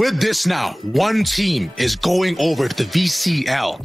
With this now, one team is going over to the VCL.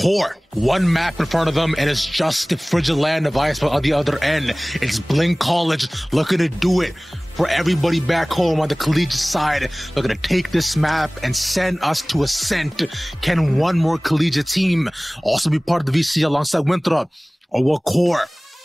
Core, one map in front of them, and it's just the frigid land of ice on the other end. It's Blinn College looking to do it for everybody back home on the collegiate side. Looking to take this map and send us to Ascent. Can one more collegiate team also be part of the VC alongside Winthrop? Or will Core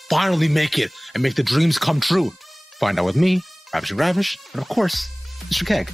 finally make it and make the dreams come true? Find out with me, Ravish and Ravish, and of course, Mr. Keg.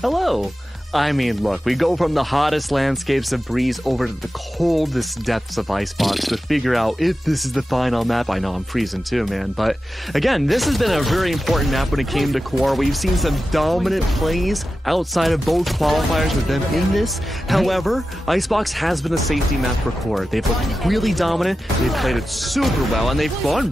Hello. I mean, look, we go from the hottest landscapes of Breeze over to the coldest depths of Icebox to figure out if this is the final map. I know I'm freezing too, man. But again, this has been a very important map when it came to Core. We've seen some dominant plays outside of both qualifiers with them in this. However, Icebox has been a safety map for Core. They've looked really dominant. They've played it super well, and they've gone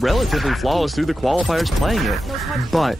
relatively flawless through the qualifiers playing it. But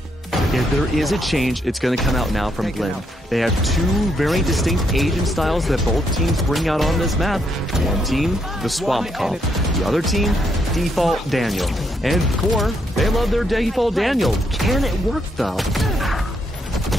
if there is a change, it's going to come out now from Blinn. They have two very distinct agent styles that both teams bring out on this map. One team, the Swamp Cop. The other team, Default Daniel. And Core, they love their Default Daniel. Can it work though?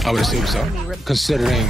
I would assume so, considering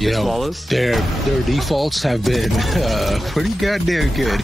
you know their their defaults have been uh, pretty goddamn good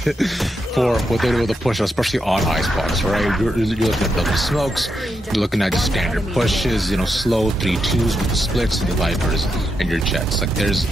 for what they're able to push, especially on ice icebox, right? You're, you're looking at building smokes, you're looking at just standard pushes, you know, slow three twos with the splits and the vipers and your jets. Like there's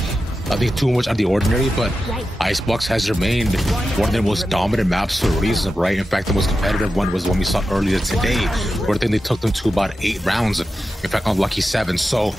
nothing too much out of the ordinary, but Icebox has remained one of the most dominant maps for a reason, right? In fact, the most competitive one was one we saw earlier today, where I think they took them to about eight rounds. In fact, on Lucky Seven. So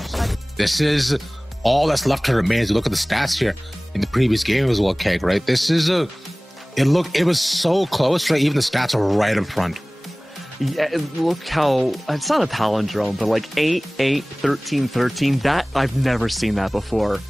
this is all that's left to remain. As you look at the stats here in the previous game as well, Keg, right? This is a it looked it was so close, right? Even the stats are right in front. Yeah, look how it's not a palindrome, but like 8, 8, 13, 13. That I've never seen that before.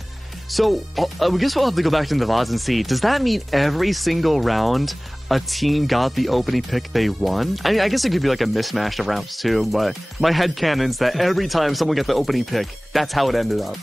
So uh, I guess we'll have to go back to the VODs and see. Does that mean every single round a team got the opening pick they won? I mean, I guess it could be like a mismatch of rounds too, but my head canon's that every time someone got the opening pick, that's how it ended up.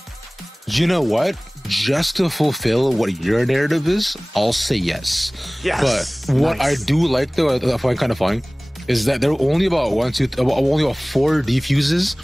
You know what? Just to fulfill what your narrative is, I'll say yes. Yes. But what Nice. I do like, though, I find kind of fun, is that there are only about one, two, about, only about four defuses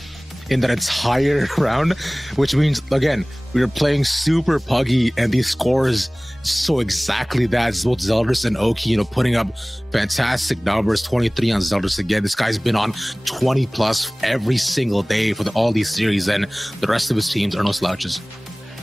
in that entire round, which means again we are playing super puggy, and these scores so exactly that. It's both Zeldris and Oki, you know, putting up fantastic numbers. Twenty three on Zeldris again. This guy's been on twenty plus every single day for the, all these series, and the rest of his teams are no slouches.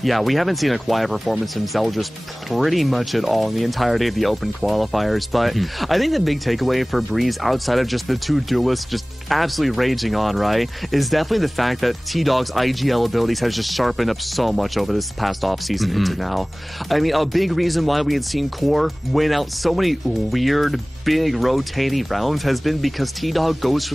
Yeah, we haven't seen a quiet performance from Zeldris pretty much at all in the entirety of the open qualifiers. But hmm. I think the big takeaway for Breeze, outside of just the two duelists just absolutely raging on, right, is definitely the fact that T Dog's IGL abilities has just sharpened up so much over this past offseason mm-hmm. into now. I mean, a big reason why we had seen Core win out so many weird, big rotating rounds has been because T Dog goes for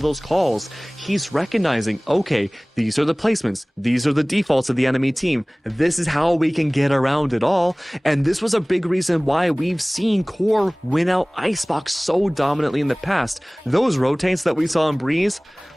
those calls. He's recognizing, okay, these are the placements, these are the defaults of the enemy team. This is how we can get around it all. And this was a big reason why we've seen Core win out Icebox so dominantly in the past. Those rotates that we saw in Breeze,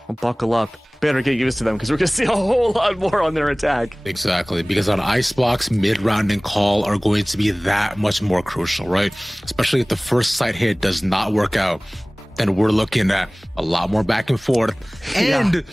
well, buckle up. Better get used to them because we're going to see a whole lot more on their attack. Exactly, because on Icebox, mid round and call are going to be that much more crucial, right? Especially if the first side hit does not work out, then we're looking at a lot more back and forth. And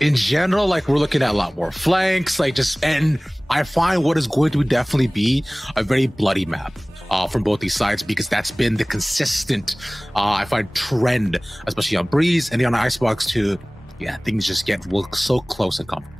in general, like we're looking at a lot more flanks, like just, and I find what is going to definitely be a very bloody map. Uh, from both these sides because that's been the consistent uh, I find trend, especially on Breeze and on Icebox too. Yeah, things just get look so close and comfortable.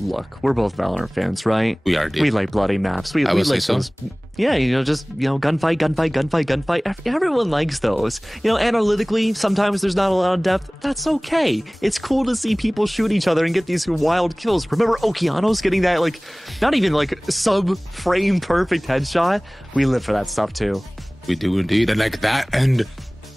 Look, we're both Valorant fans, right? We are, dude. We like bloody maps. We, we like so. those. Yeah, you know, just you know, gunfight, gunfight, gunfight, gunfight. Ev- Everyone likes those. You know, analytically, sometimes there's not a lot of depth. That's okay. It's cool to see people shoot each other and get these wild kills. Remember Okeanos getting that like, not even like sub frame perfect headshot. We live for that stuff too. We do indeed. And like that, and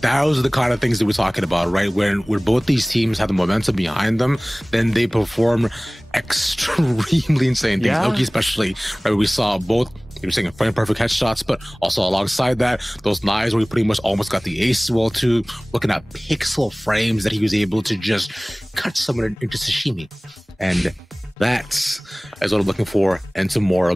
those are the kind of things that we're talking about, right? When where both these teams have the momentum behind them, then they perform extremely insane things. Yeah. Especially, right? We saw both you were saying frame perfect headshots, but also alongside that, those knives where he pretty much almost got the ace as well too. Looking at pixel frames that he was able to just cut someone into sashimi. And that's is what I'm looking for and some more,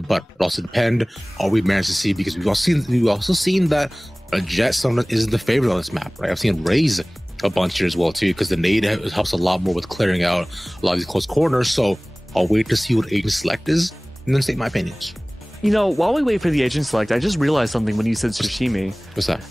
but it also depend on what we managed to see because we've also seen we've also seen that a jet sometimes isn't the favorite on this map, right? I've seen raise a bunch here as well too, because the nade helps a lot more with clearing out a lot of these close corners. So I'll wait to see what agent select is and then state my opinions. You know, while we wait for the agent select, I just realized something when you said Tsushimi. What's that?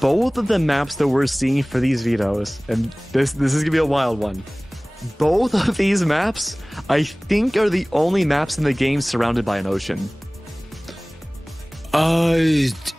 Both of the maps that we're seeing for these vetoes, and this this is gonna be a wild one. Both of these maps, I think, are the only maps in the game surrounded by an ocean. Uh,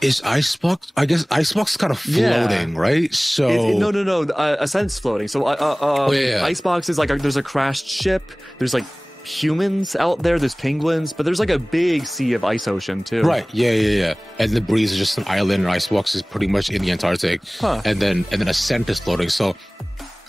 is Icebox? I guess Icebox is kind of Yeah. floating, right? So It- it- no, no, no. Uh, Ascent's floating. So, uh, uh, uh, Oh, yeah, yeah. Icebox is like a, there's a crashed ship. There's like humans out there. There's penguins, but there's like a big sea of ice ocean too. Right. Yeah, yeah, yeah. And the breeze is just an island, and Icebox is pretty much in the Antarctic. Huh. And then and then Ascent is floating. So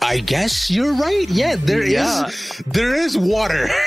I guess you're right. Yeah, there is Yeah. there is water.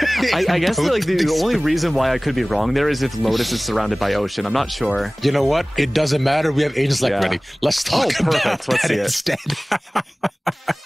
I, I guess like the, the only reason why I could be wrong there is if Lotus is surrounded by ocean. I'm not sure. You know what? It doesn't matter. We have Agent like Yeah. ready. Let's talk Oh, perfect. about Let's that see it. instead.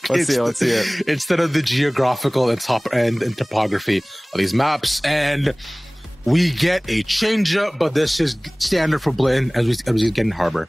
Let's see it, let's see it. Instead of the geographical and top and, and topography of these maps, and we get a change up, but this is standard for Blinn as we as we get in Harbor.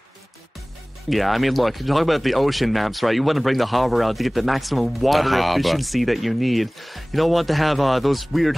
Yeah, I mean, look, talk about the ocean maps, right? You want to bring the harbor out to get the maximum water The efficiency that you need. You don't want to have uh, those weird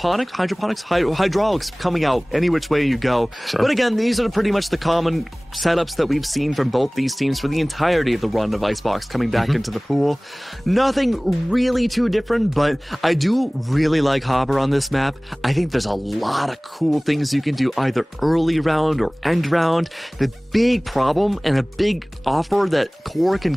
hydroponics, hydroponics, hy- hydraulics coming out any which way you go. Sure. But again, these are pretty much the common setups that we've seen from both these teams for the entirety of the run of Icebox coming back mm-hmm. into the pool. Nothing really too different, but I do really like Harbor on this map. I think there's a lot of cool things you can do either early round or end round. The big problem and a big offer that Core can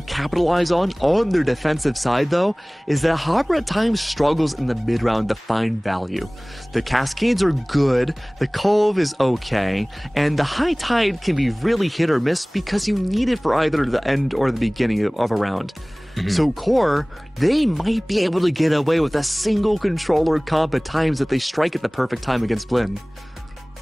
capitalize on on their defensive side, though, is that Harbor at times struggles in the mid round to find value. The Cascades are good, the Cove is okay, and the High Tide can be really hit or miss because you need it for either the end or the beginning of a round. Mm-hmm. So Core, they might be able to get away with a single controller comp at times that they strike at the perfect time against Blinn.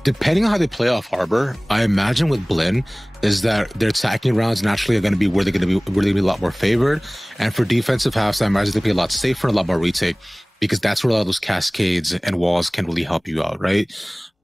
depending on how they play off harbor, I imagine with Blinn is that their attacking rounds naturally are going to be where they're going to be where they're going to be a lot more favored, and for defensive halves, I imagine they'll be a lot safer and a lot more retake because that's where a lot of those cascades and walls can really help you out, right?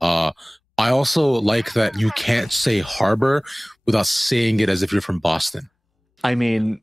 Uh, I also like that you can't say harbor without saying it as if you're from Boston. I mean,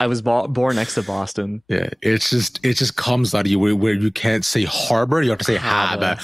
I was bo- born next to Boston. Yeah, it's just it just comes out of you where, where you can't say harbor, you have to say harbor.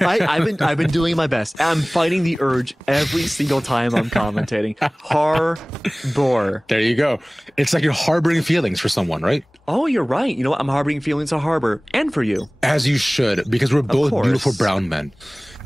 I, I've been I've been doing my best. I'm fighting the urge every single time I'm commentating. Harbor. there you go. It's like you're harboring feelings for someone, right? Oh, you're right. You know what? I'm harboring feelings of harbor, and for you. As you should, because we're both beautiful brown men.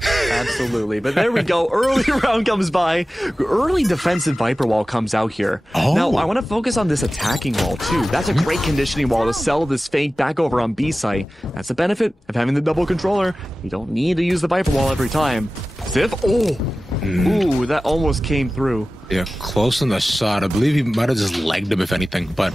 Absolutely. But there we go. Early round comes by. Early defensive Viper wall comes out here. Oh. Now, I oh. want to focus on this attacking wall, too. That's a great conditioning wall to sell this fake back over on B site. That's the benefit of having the double controller. You don't need to use the Viper wall every time. Ziv? Oh! Hmm. Ooh, that almost came through. Yeah, close on the shot. I believe he might have just legged him, if anything, but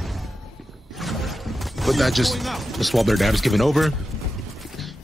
but that just while their dad is giving over.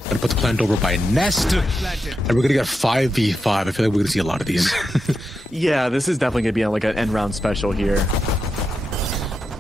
Gonna put the plant over by Nest, and we're gonna get five v five. I feel like we're gonna see a lot of these. Yeah, this is definitely going to be on like an end round special here.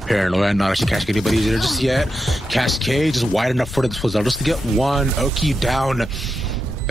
Paranoia, not actually catching anybody there just yet. Cascade just wide enough for the for just to get one. Oki down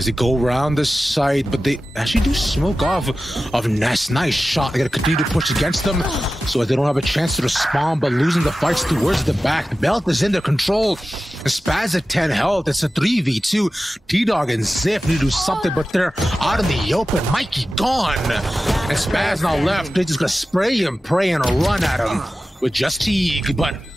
as they go around the side, but they actually do smoke off of Nest. Nice shot. They gotta continue to push against them so they don't have a chance to respond, but losing the fights towards the back. The belt is in their control. Spaz at 10 health. It's a 3v2. T-Dog and Ziff need to do something, but they're out in the open. Mikey gone. And Spaz now left. They're just gonna spray him, pray, and run at him with just Teague, but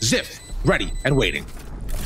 Ziff ready and waiting.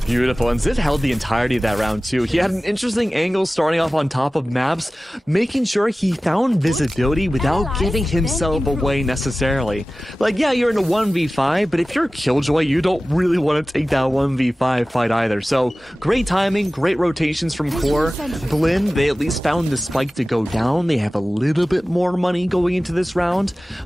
Beautiful. And Ziv held the entirety of that round too. He had an interesting angle starting off on top of maps, making sure he found visibility without giving himself away necessarily. Like, yeah, you're in a 1v5, but if you're Killjoy, you don't really want to take that 1v5 fight either. So, great timing, great rotations from Core. Blinn, they at least found the spike to go down. They have a little bit more money going into this round.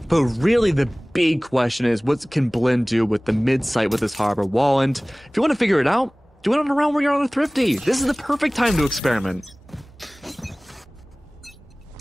But really, the big question is what can Blinn do with the mid site with this harbor wall? And if you want to figure it out, do it on a round where you're on a thrifty. This is the perfect time to experiment.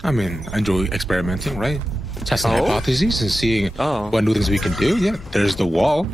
I mean, I enjoy experimenting, right? Testing Oh? hypotheses and seeing Oh. what new things we can do. Yeah, there's the wall.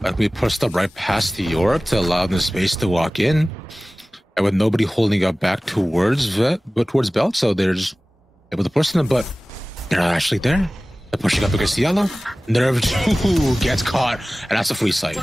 Like we pushed up right past the Europe to allow the space to walk in, and with nobody holding up back towards Vet, but towards Belt, so they're just able to push them. But they're not actually there. Pushing up against the yellow. Nerve gets caught, and that's a free sight.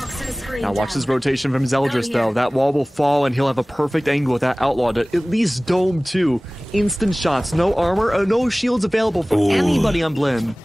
Now watch this rotation from Zeldris though. That wall will fall and he'll have a perfect angle with that outlaw to at least dome two. Instant shots, no armor, uh, no shields available for Ooh. anybody on Blinn.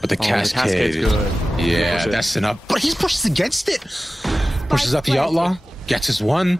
But the Oh, the cascade, cascade's good. yeah, that's enough. But he pushes against it. Pushes out the outlaw, gets his one.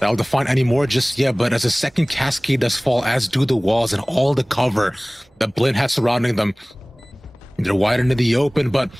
That'll define any more just yet. But as a second cascade does fall, as do the walls and all the cover that Blinn had surrounding them, they're wide into the open, but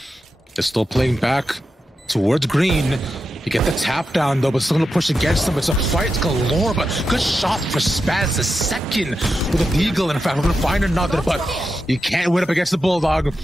they're still playing back towards green. You get the tap down though, but still gonna push against them. It's a fight galore, but good shot for Spaz the second with a beagle. And in fact, we're gonna find another, but you can't win up against the bulldog.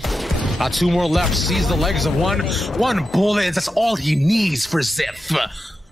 Uh, two more left. Sees the legs of one. One bullet. That's all he needs for Ziff.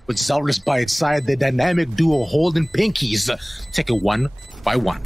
With Zeldris by its side, the dynamic duo holding pinkies take it one by one.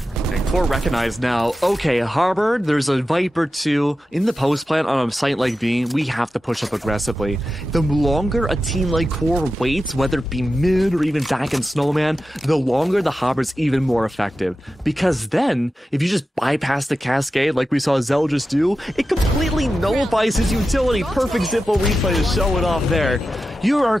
And Core recognized now, okay, Harbor, there's a Viper 2 in the post plant on a site like B. We have to push up aggressively. The longer a team like Core waits, whether it be mid or even back in Snowman, the longer the Harbor's even more effective. Because then, if you just bypass the cascade like we saw Zeldris do, it completely nullifies his utility. Perfect Zippo replay to show it off there. You are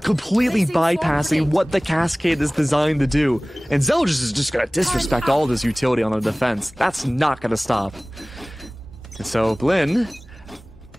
completely bypassing what the cascade is designed to do. And Zeldris is just gonna disrespect all of his utility on the defense. That's not gonna stop. And so Blinn,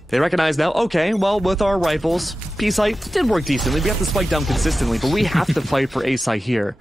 they recognize now, okay, well, with our rifles, P-Site did work decently. We have to spike down consistently, but we have to fight for A-Site here.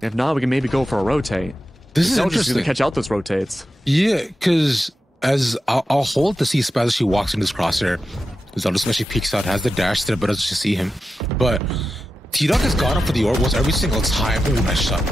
If not, we can maybe go for a rotate. This is Zeldris is interesting. gonna catch out those rotates. Yeah, because as I'll, I'll hold to see Spaz as she walks into this crosshair. Zelda especially peeks out, has the dash there, but doesn't see him. But T Dog has gone up for the Orbos every single time. Ooh, nice shot.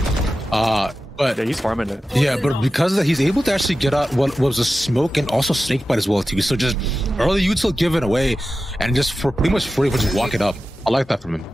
Uh, but Yeah, he's farming it. yeah, but because of that, he's able to actually get out what was a smoke and also snake bite as well too. So just early util given away, and just for pretty much free for just walk it up. I like that from him.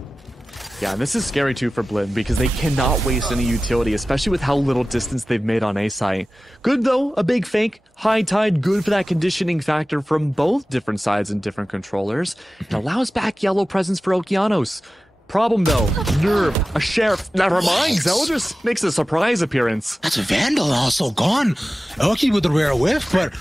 Yeah, and this is scary too for Blinn because they cannot waste any utility, especially with how little distance they've made on A site. Good though, a big fake, high tide, good for that conditioning factor from both different sides and different controllers. And allows back yellow presence for Okeanos. Problem though, Nerve, a sheriff, never mind, Zeldris makes a surprise appearance. That's Vandal also gone. Oki with a rare whiff, but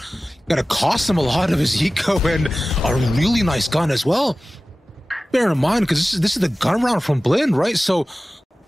gonna cost him a lot of his eco and a really nice gun as well. Bear in mind, because this is this is the gun round from Blinn, right? So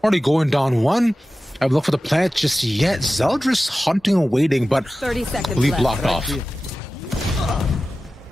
already going down one. I haven't looked for the plant just yet. Zeldris hunting and waiting, but 30 seconds believe left. blocked off.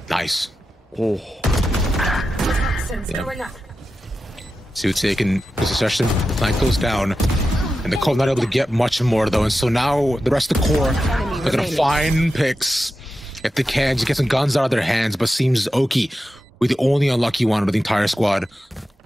Nice. Oh, Toxins going up. So taking possession, plant goes down, and the core not able to get much more though. And so now the rest of the core, they're gonna find picks if they can, just get some guns out of their hands. But seems Oki, with the only unlucky one of the entire squad,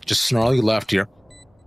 just snarly left here,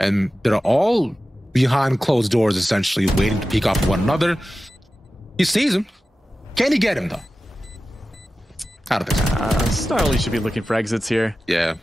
and they're all behind closed doors, essentially waiting to peek off one another. He sees him. Can he get him though? I don't think so. uh, Snarly should be looking for exits here. Yeah.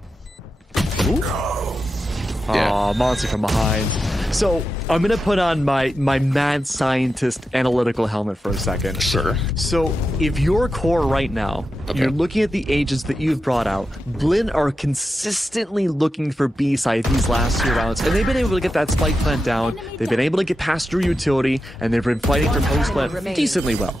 Yeah. Aw, monster from behind. So I'm gonna put on my my mad scientist analytical helmet for a second. Sure. So, if your core right now, Okay. you're looking at the agents that you've brought out, Blinn are consistently looking for B side these last two rounds, and they've been able to get that spike plant down. They've been able to get past through utility, and they've been fighting for post plant decently well.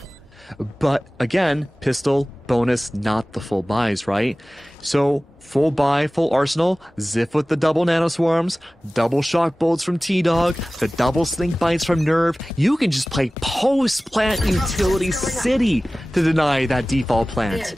But again, pistol bonus, not the full buys, right? So full buy, full arsenal, Ziff with the double nano swarms, double shock bolts from T Dog, the double snake bites from Nerve. You can just play post plant utility city to deny that default plant.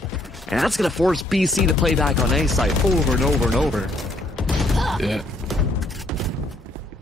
And that's gonna force BC to play back on A side over and over and over. Yeah.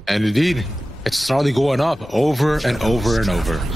And indeed, it's slowly going up over and over and over.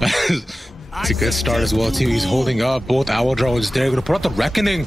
it's a good start as well, too. He's holding up both owl drones. They're going to put out the reckoning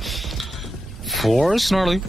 for Snarly.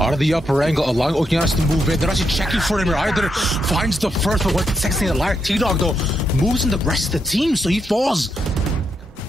Out of the upper angle, allowing Okeanos to move in. They're actually checking for him here. Either finds the first, but what's the second thing alive? T Dog, though, moves in the rest of the team, so he falls.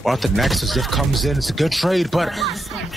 Or at the next, as if comes in. It's a good trade, but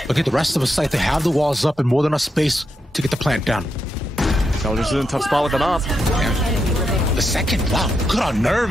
look at the rest of the site. They have the walls up and more than enough space to get the plant down. Soldiers in a tough spot with them off. The second, wow, good on nerve.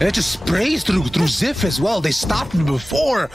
And it just sprays through through Ziff as well. They stopped him before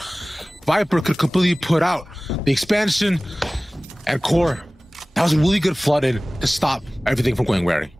Viper could completely put out the expansion and core. That was a really good flood in to stop everything from going wary.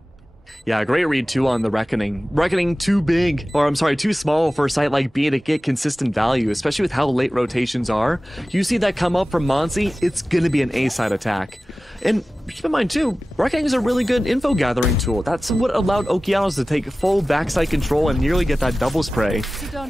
Yeah, great read too on the Reckoning. Reckoning too big, or I'm sorry, too small for a site like B to get consistent value, especially with how late rotations are. You see that come up from Monsi, it's gonna be an A side attack. And keep in mind too, Reckoning is a really good info gathering tool. That's what allowed Okeanos to take full backside control and nearly get that double spray.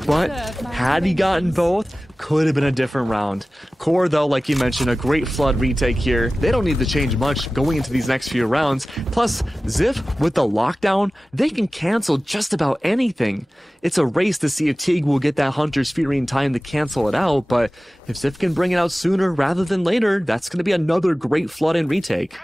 But had he gotten both, could have been a different round. Core, though, like you mentioned, a great flood retake here. They don't need to change much going into these next few rounds. Plus, Ziff, with the lockdown, they can cancel just about anything. It's a race to see if Teague will get that Hunter's Fury in time to cancel it out, but if Ziff can bring it out sooner rather than later, that's going to be another great flood and retake.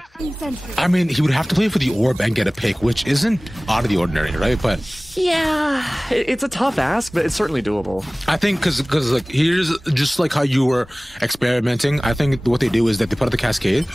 I mean, he would have to play for the orb and get a pick, which isn't out of the ordinary, right? But Yeah, it's a tough ask, but it's certainly doable. I think because because like here's just like how you were experimenting. I think what they do is that they put out the cascade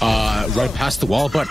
uh, right past the wall, but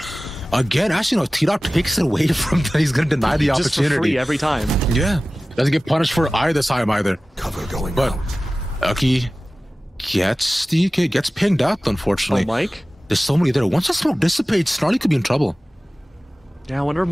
again, actually, no, T Dog takes it away from that. He's gonna deny the Just for opportunity. free every time. yeah, doesn't get punished for either time either. Cover going But out. Aki gets the gets pinged out. Oh, Unfortunately, Mike? There's so many there. Once the smoke dissipates, Snarly could be in trouble. Yeah, I wonder if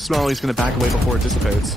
Snarly's gonna back away before it dissipates.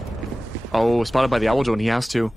Oh, spotted by the Owl when he has to.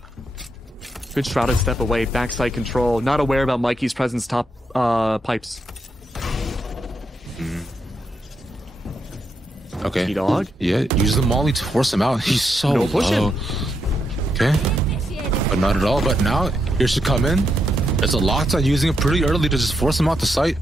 Good shrouded step away, backside control, not aware about Mikey's presence top uh, pipes. Okay. T-Dog? Yeah, use the molly to force him out. He's so No pushing. low. Okay. But not at all. But now, here should come in. There's a lot on using it pretty early to just force him out the site.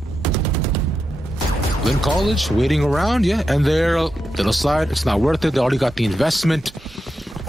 Blinn College, waiting around, yeah. And they're little side. It's not worth it. They already got the investment.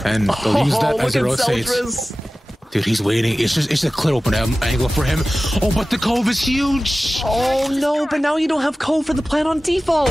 And they'll use that Oh, as a look at Dude, he's waiting. It's just it's a clear open angle for him. Oh, but the cove is huge. Oh no, but now you don't have code for the plan on default.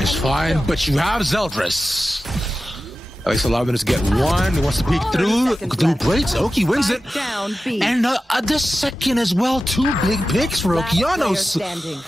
It's fine, but you have Zeldris. At least allow them to get one. He wants to peek through. Through plates. Oki wins it. Down And uh, uh, the second as well. Two big picks for standing.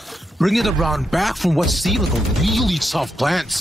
Bringing the round back from what seemed like a really tough glance.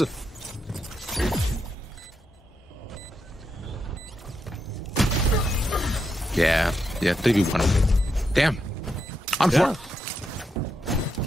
Yeah, yeah, 3v1. Damn. Unfortunate.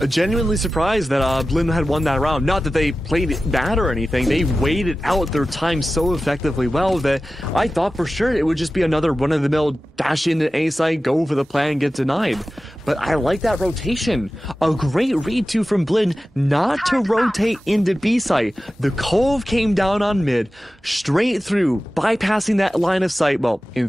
Uh, Genuinely surprised that uh, Blinn had won that round. Not that they played it bad or anything. They waited out their time so effectively well that I thought for sure it would just be another run-of-the-mill dash into A side, go for the plan, get denied. But I like that rotation. A great read too from Blinn not to rotate into B side. The cove came down on mid, straight through, bypassing that line of sight. Well, in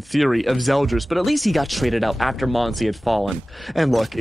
theory, of Zeldris, but at least he got traded out after Monsi had fallen. And look,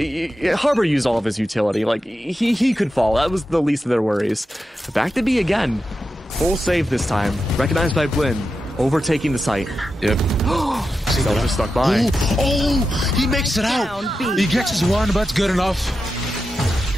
Harbor used all of his utility. Like he he could fall. That was the least of their worries. Back to B again. Full save this time. Recognized by Blinn. Overtaking the site. Yep. Zeldris stuck by. Oh, oh, he makes it out. He gets his one, but that's good enough.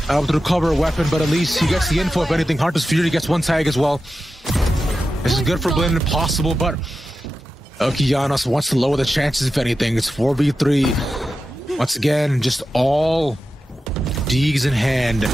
Able to recover a weapon, but at least he gets the info. If anything, Hunter's Fury gets one tag as well. This is good for Blinn and possible, but Okeanos wants to lower the chances. If anything, it's four v three. Once again, just all Deegs in hand.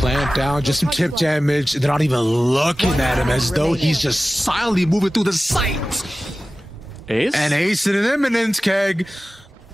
Plant down, just some tip damage. They're not even looking at him as though he's just silently moving through the sight. Ace? And Ace in an imminent keg.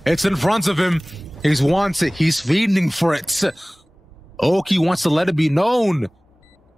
It's in front of him. He wants it. He's feeding for it. Oki wants to let it be known.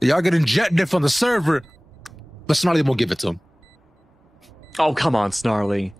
Y'all get injected from the server. But Snarly won't give it to him. Oh, come on, Snarly.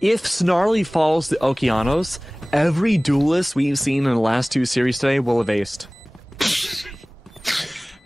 If Snarly falls to Okeanos, every duelist we've seen in the last two series today will have aced.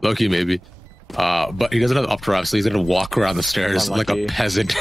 Loki, maybe. Uh, but he doesn't have up so he's gonna walk around the stairs like a peasant.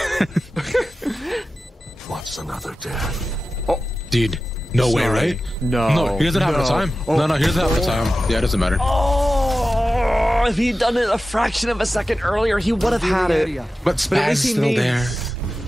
What's another death? Oh, dude, no way, right? No, No, he doesn't have the no. time. Oh. No, no, he doesn't have the time. Yeah, it doesn't matter. Oh, if he'd done it a fraction of a second earlier, he would have had it. But But at Spaz is still made, there.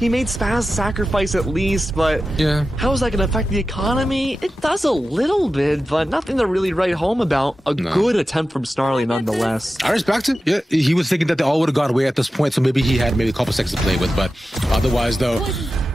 He made Spaz sacrifice at least, but Yeah. how is that going to affect the economy? It does a little bit, but nothing to really write home about. A No. good attempt from Snarly nonetheless. I respect it. Yeah, he was thinking that they all would have gone away at this point, so maybe he had maybe a couple seconds to play with. But otherwise, though, know,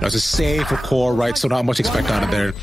it's a save for core, right? So not much expect out of there.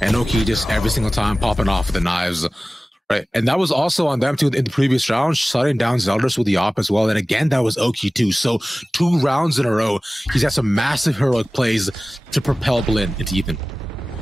And Oki just every single time popping off the knives, right? And that was also on them too in the previous round, shutting down Zeldris with the op as well. And again, that was Oki too. So two rounds in a row, he's had some massive heroic plays to propel Blinn into even.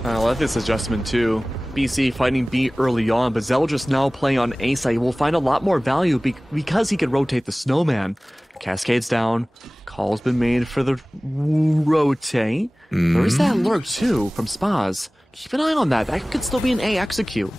Uh, I love this adjustment too. BC fighting B early on, but Zeldris now playing on A side will find a lot more value be- because he can rotate the snowman. Cascades down. Call's been made for the rotate. There is mm-hmm. that lurk too from Spaz. Keep an eye on that. That could still be an A execute.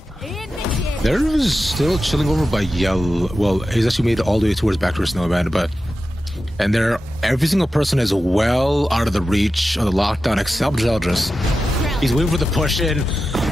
There is still chilling over by Yell. Well, he's actually made it all the way towards back to his snowman, but and there every single person is well out of the reach of the lockdown except Zeldris. He's waiting for the push in,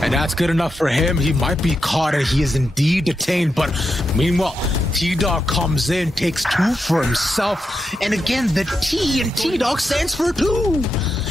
and that's good enough for him. He might be caught and he is indeed detained, but meanwhile, T Dog comes in, takes two for himself, and again the T in T Dog stands for two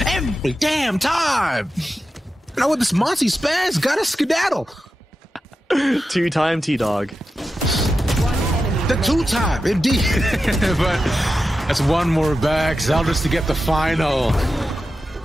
every damn time. Now with this Monty Spaz gotta skedaddle. Two time T Dog. The two time, indeed. but that's one more back. Zeldris to get the final.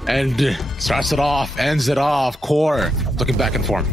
And starts it off, ends it off. Core looking back and forth.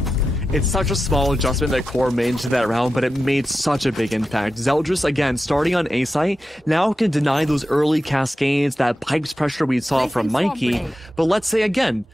It's such a small adjustment that Core made into that round, but it made such a big impact. Zeldris, again, starting on A site, now can deny those early cascades, that pipes pressure we saw from Mikey. But let's say again,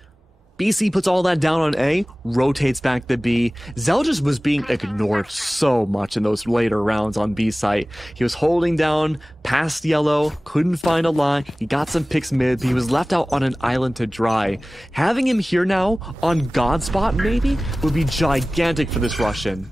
BC puts all that down on A, rotates back to B. Zeldris was being ignored so much in those later rounds on B site. He was holding down past yellow, couldn't find a line. He got some picks mid, but he was left out on an island to dry. Having him here now on God spot maybe would be gigantic for this Russian.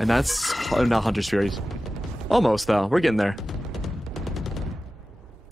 And that's not Hunter's Fury. Almost though. We're getting there.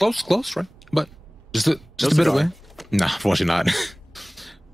Close, close, right? But just a, just a No bit away. Nah, unfortunately not.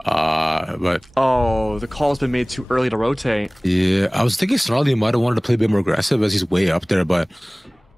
Uh, but Oh, the call's been made too early to rotate. yeah, I was thinking Snarly might have wanted to play a bit more aggressive as he's way up there, but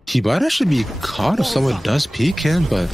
he might actually be caught if someone does peek him, but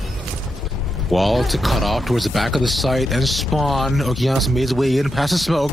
wall to cut off towards the back of the site and spawn. Okeanos made his way in past the smoke.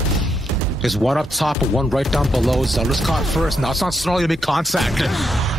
There's one up top and one right down below. Zeldris caught first. Now it's not Snarly to make contact.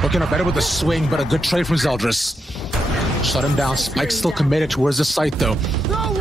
Looking up better with the swing, but a good trade from Zeldris. Shut him down. Spike's still committed towards the site though.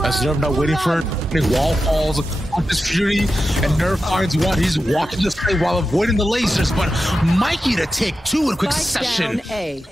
As Nerve now waiting for it. And Wall falls on his fury, and Nerve finds one. He's walking the site while avoiding the lasers, but Mikey to take two in quick succession Spike A.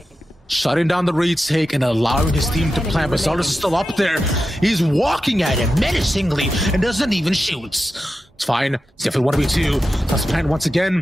shutting down the retake and allowing his team to plan. But Zeldris is still up there. He's walking at him menacingly and doesn't even shoot. It's fine. It's definitely 1v2. That's plan once again.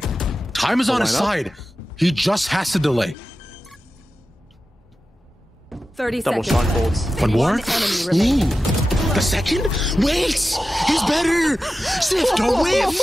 Time is on his lineup? side. He just has to delay. 30 Double seconds. shot bolts. One more? One. Ooh. The second? Wait! He's better! Sniffed a whiff!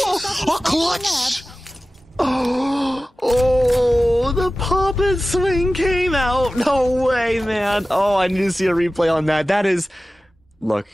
A clutch! Oh, the pop and swing came out. No way, man. Oh, I need to see a replay on that. That is. Look.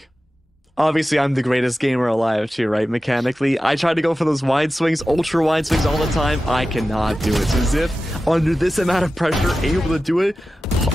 Obviously, I'm the greatest gamer alive, too, right? Mechanically. I try to go for those wide swings, ultra wide swings all the time. I cannot do it. So, Zip, under this amount of pressure, able to do it,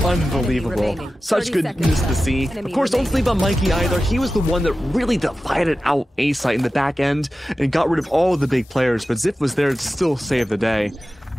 unbelievable. Such 30 goodness to see. Of course, don't sleep on Mikey either. He was the one that really divided out A site in the back end and got rid of all of the big players, but Zip was there to still save the day.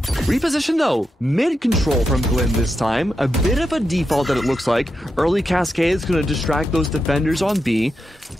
Reposition though, mid control from Blinn this time. A bit of a default that it looks like. Early cascade is going to distract those defenders on B.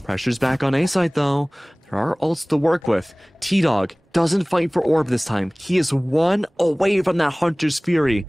Pressure's back on A site though. There are ults to work with. T Dog doesn't fight for Orb this time. He is one away from that Hunter's Fury.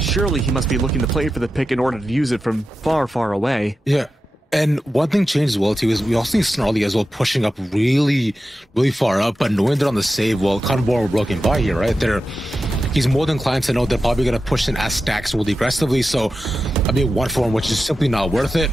Surely he must be looking to play for the pick in order to use it from far, far away. Yeah. And one thing changed as well too is we also see Snarly as well pushing up really, really far up, but knowing that on the save, well, kind of more broken by here, right? There, he's more than inclined to know they're probably gonna push in as stacks really aggressively. So, I mean, one for him, which is simply not worth it.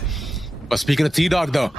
But speaking of T Dog though,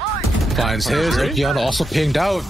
finds his. Okeanos also pinged out.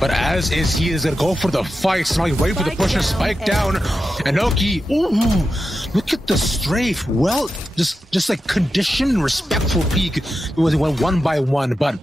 But as is he is gonna go for the fight. Snarly ready for the push and spike down. And Oki, ooh, look at the strafe. Well, just just like conditioned, respectful peak. It was went one by one, but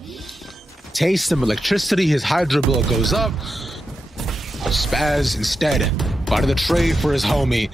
taste some electricity. His hydro bill goes up. Spaz instead out of the trade for his homie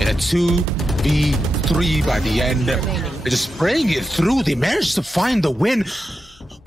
in a 2v3 by the end. They're just spraying it through. They managed to find the win.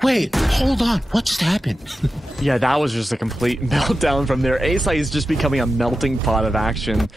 Wait, hold on. What just happened? Yeah, that was just a complete meltdown from there. A site is just becoming a melting pot of action.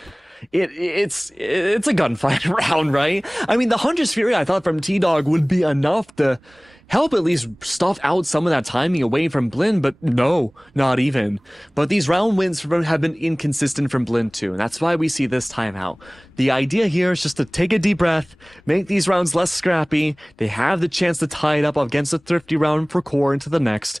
It it's it's a gunfight round, right? I mean, the Hunter's Fury I thought from T Dog would be enough to help at least stuff out some of that timing away from Blinn, but no, not even. But these round wins have been inconsistent from Blinn too, and that's why we see this timeout. The idea here is just to take a deep breath, make these rounds less scrappy. They have the chance to tie it up against a thrifty round for core into the next.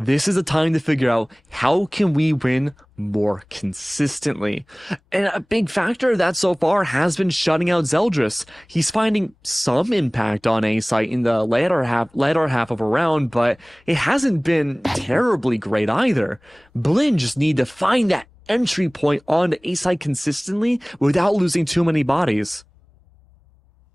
This is a time to figure out how can we win more consistently. And a big factor of that so far has been shutting out Zeldris. He's finding some impact on A site in the later half later half of a round, but it hasn't been terribly great either. Blinn just need to find that entry point onto A side consistently without losing too many bodies.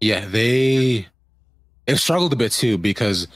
Yeah, they they've struggled a bit too because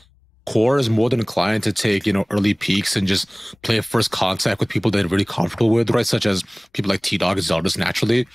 core is more than inclined to take you know early peaks and just play first contact with people that they're really comfortable with, right? Such as people like T Dog and Zeldris naturally.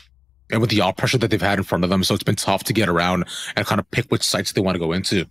And with the op pressure that they've had in front of them, so it's been tough to get around and kind of pick which sites they want to go into.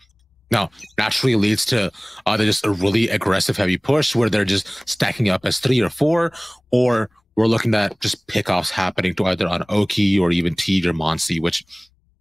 Now, naturally leads to uh, either just a really aggressive heavy push where they're just stacking up as three or four, or we're looking at just pickoffs happening to either on Oki or even Teague or Monsi, which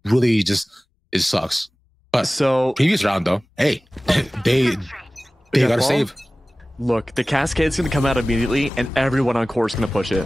really just it sucks. But So previous round though, hey, they they Yeah, gotta well, save. look, the cascade's gonna come out immediately, and everyone on course gonna push it.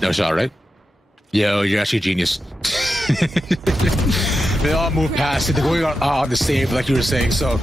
No shot, right? Yo, you're actually a genius. they all move past it. They're going on, on the save, like you were saying. So,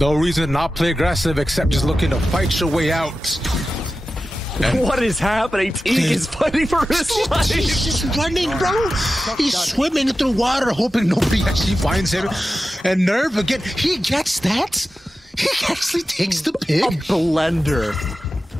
no reason to not play aggressive except just looking to fight your way out. And- What is happening? Teague is fighting for his life. He's just running, bro. He's swimming through water, hoping nobody actually finds him. And Nerve again, he gets that. He actually takes the pig. a blender.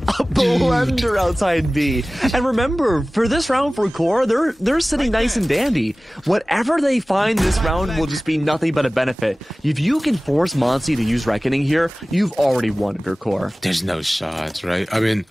A blender outside B. And remember, for this round for Core, they're they're sitting nice and dandy. Whatever they find this round will just be nothing but a benefit. If you can force Monsi to use Reckoning here, you've already won your Core. There's no shots, right? I mean,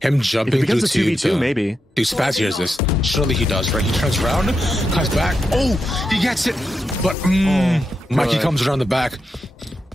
him If jumping it becomes a through 2v2, to- maybe. Dude, Spaz hears this. Surely he does, right? He turns around, comes back. Oh, he gets it. But mm, Mikey comes around the back.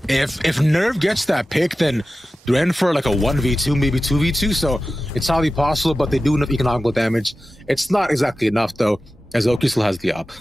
If if Nerve gets that pick, then they're in for like a 1v2, maybe 2v2. So it's highly possible, but they do enough economical damage. It's not exactly enough, though, as Oki still has the up.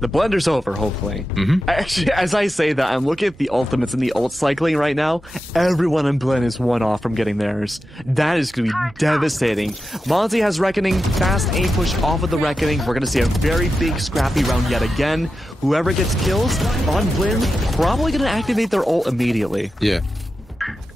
The blender's over, hopefully. Mm-hmm. Actually, as I say that, I'm looking at the ultimates and the ult cycling right now. Everyone in Blinn is one off from getting theirs. That is going to be devastating. Monty has Reckoning, fast A push off of the Reckoning. We're going to see a very big scrappy round yet again. Whoever gets kills on Blinn, probably going to activate their ult immediately. Yeah.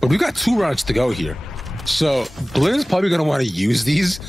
But we got two rounds to go here. So Blinn's probably going to want to use these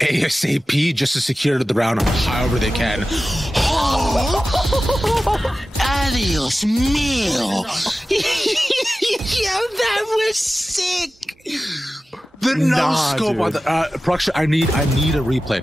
ASAP just to secure the round however they can. Adios mio. yeah, that was sick. The no Nah, scope on the uh, production. I need, I need a replay.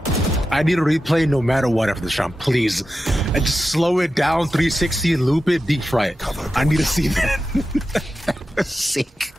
I need a replay no matter what after this round, please. And just slow it down, 360 and loop it, deep fry it. I need to see that. Sick.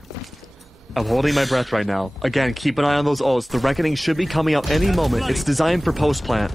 I'm holding my breath right now. Again, keep an eye on those ults. The Reckoning should be coming out any moment. It's designed for post plant.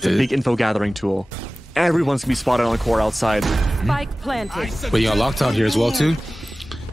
It's a big info gathering tool. Everyone's gonna be spotted on the core outside. Spike planted. But you got lockdown here as well too.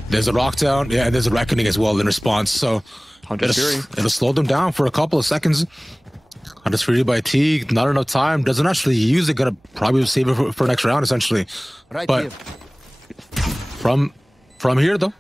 There's a lockdown, yeah, and there's a reckoning as well in response. So it'll, Fury. it'll slow them down for a couple of seconds. Hunter's Fury by T, not enough time. Doesn't actually use it. Gonna probably save it for, for next round essentially. Right but here. from from here though,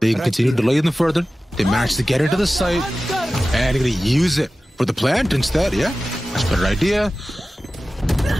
they can continue to delay them further. They managed to get into the site and they're gonna use it for the plant instead. Yeah, that's a better idea.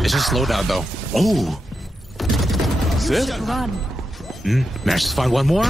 It's just slow down though. Oh, That's it. Hmm? managed to find one more.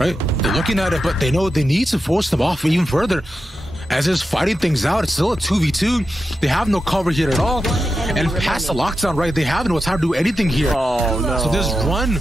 Right? They're looking at it, but they know they need to force them off even further. As it's fighting things out, it's still a 2v2. They have no cover here at all. And past the lockdown, right? They have no time to do anything here. Oh no. So this run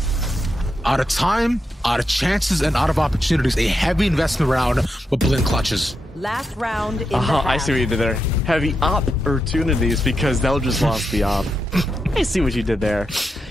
out of time, out of chances, and out of opportunities. A heavy investment round, but Blinn clutches. Last round in the I see what you did there. Heavy opportunities because they'll just lost the op. I see what you did there.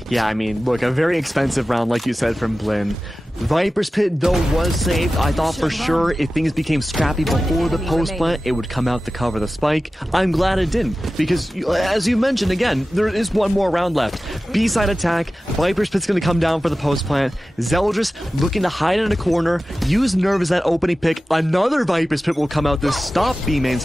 Yeah, I mean, look, a very expensive round, like you said, from Blinn. Viper's Pit, though, was saved. I thought for sure if things became scrappy before the post plant, it would come out to cover the spike. I'm glad it didn't, because as you mentioned again, there is one more round left. B side attack, Viper's Pit's gonna come down for the post plant. Zeldris looking to hide in a corner, use Nerve as that opening pick. Another Viper's Pit will come out to stop B main's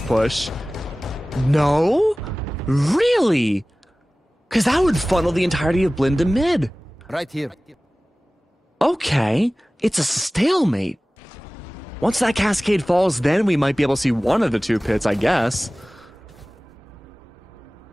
push. No? Really? Because that would funnel the entirety of Blinn to mid. Right here. Okay, it's a stalemate. Once that cascade falls, then we might be able to see one of the two pits, I guess.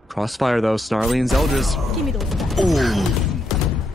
Crossfire though, Snarly and Zeldris. Me.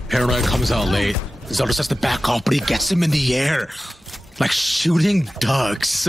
Paranoid comes out late. Zeldris has to back off, but he gets him in the air. Like shooting ducks.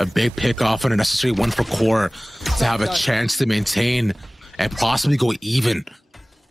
A big pick off and a necessary one for Core to have a chance to maintain and possibly go even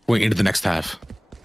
going into the next half.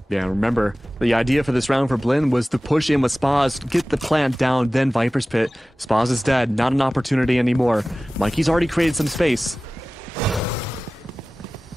Yeah, remember, the idea for this round for Blinn was to push in with Spaz, get the plant down, then Viper's Pit. Spaz is dead, not an opportunity anymore. Mikey's already created some space.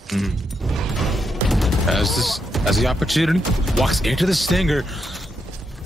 Mm-hmm. As this as the opportunity walks into the stinger.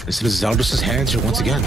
This is Zeldris' hands here once again.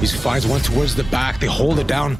He finds one towards the back. They hold it down.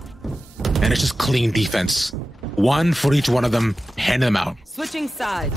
And it's just clean defense. One for each one of them. Hand them out. Switching sides.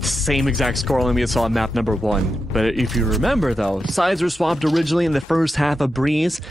Same exact scoreline we saw on map number one. But if you remember though, sides were swapped originally in the first half of Breeze.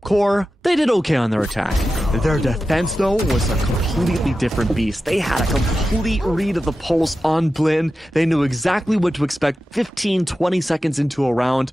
Core, they did okay on their attack. Their defense, though, was a completely different beast. They had a complete read of the pulse on Blinn. They knew exactly what to expect 15, 20 seconds into a round.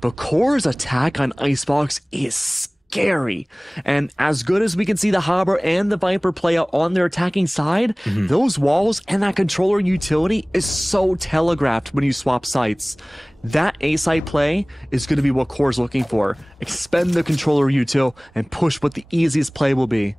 But Core's attack on Icebox is scary. And as good as we can see the Harbor and the Viper play out on their attacking side, mm-hmm. those walls and that controller utility is so telegraphed when you swap sites. That A site play is going to be what Core's looking for. Expend the controller util and push what the easiest play will be.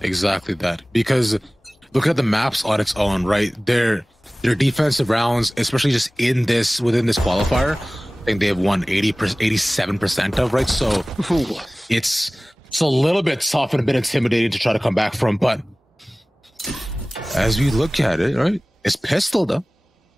Exactly that. Because look at the maps on its own, right? Their their defensive rounds, especially just in this within this qualifier, I think they have won 80 87% of, right? So it's it's a little bit tough and a bit intimidating to try to come back from, but as we look at it, right? It's pistol though.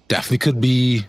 Definitely could be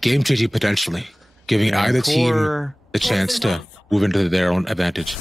game changing potentially, giving either team Core- the chance to move into their own advantage.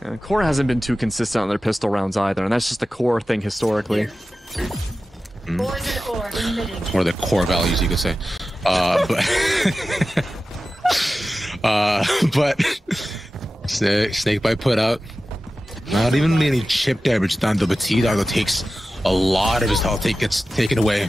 And Core hasn't been too consistent on their pistol rounds either, and that's just the Core thing historically. Poison orb emitting. or the core values you could say uh but uh but snake, snake bite put out not even any chip damage done though but t-dog takes a lot of his health take gets taken away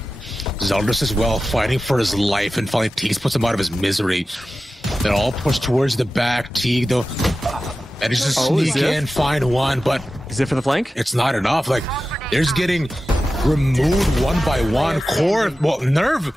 zeldris as well fighting for his life and finally Teague puts him out of his misery they're all pushed towards the back Teague though and it's just Oh, sneak in find one but Is it for the flank? it's not enough. Like, there's getting removed one by one. Core, well, Nerve,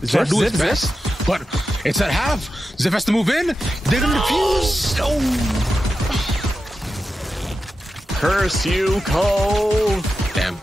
To do his best, but it's at half. Ziff has to move in. They're gonna defuse. Oh, Curse you, Cole! damn.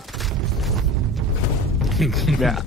Yeah.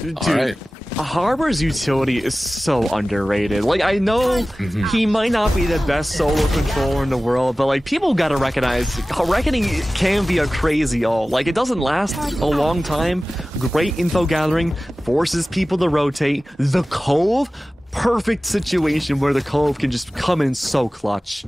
Dude, All right. Harbor's utility is so underrated. Like, I know mm-hmm. he might not be the best solo controller in the world, but like, people gotta recognize Reckoning can be a crazy all. Like, it doesn't last a long time. Great info gathering, forces people to rotate. The Cove, perfect situation where the Cove can just come in so clutch.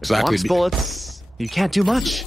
Exactly. Blocks bullets, you can't do much.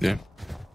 Yeah.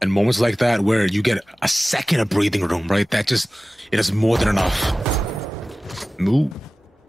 And moments like that where you get a second of breathing room, right? That just it is more than enough. Move.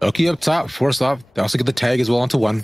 Oki up top, force off. They also get the tag as well onto one.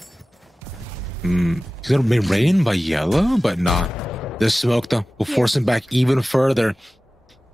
Hmm. He's gonna be rained by yellow, but not. This smoke though will force him back even further.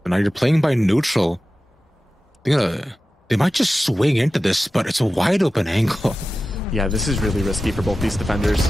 And now you're playing by neutral. They're gonna they might just swing into this, but it's a wide open angle. Yeah, this is really risky for both these defenders.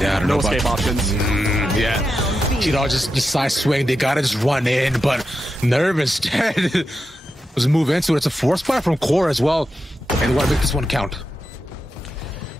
Yeah, I don't No know about escape options. Mm, yeah. You know, just, just side swing. They gotta just run in, but Nerve instead was move into it. It's a force fire from Core as well. And they want to make this one count.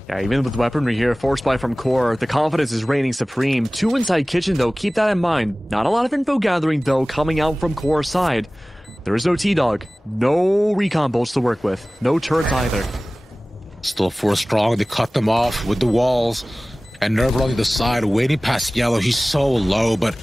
Yeah, even with weaponry here, force buy from core, the confidence is reigning supreme. Two inside kitchen though, keep that in mind. Not a lot of info gathering though coming out from core side. There is no T-Dog, no recon bolts to work with, no turret either. Still four strong. They cut them off with the walls. And Nerve on the other side, waiting past Yellow. He's so low, but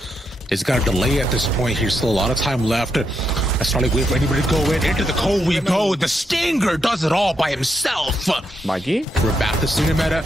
he's got a delay at this point. Here's still a lot of time left. I started waiting for anybody to go in. Into the cold we go. The Stinger does it all by himself. Mikey? We're back to Stinger meta.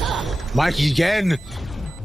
Mikey again.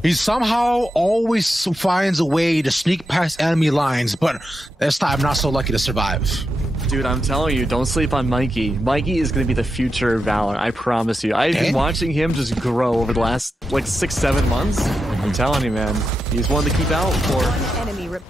He somehow always finds a way to sneak past enemy lines, but this time not so lucky to survive. Dude, I'm telling you, don't sleep on Mikey. Mikey is gonna be the future of Valor, I promise you. I've been watching him just grow over the last like six, seven months. I'm telling you, man. He's one to keep out for, enemy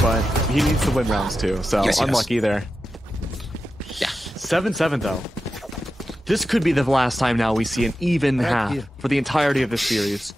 but he needs to win rounds too, so Yes, unlucky there. Yeah. 7-7 though. This could be the last time now we see an even half for the entirety of this series.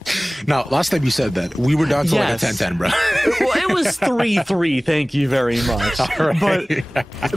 Now, last time you said that, we were down to Yes. like a 10-10, bro. well, it was 3 3, thank you very much. But,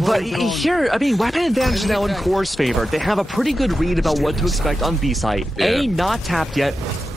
but here, I mean, weapon advantage now in Core's favor. They have a pretty good read about what to expect on B site. A, not tapped yet.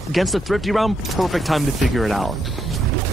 Against a thrifty round, perfect time to figure it out.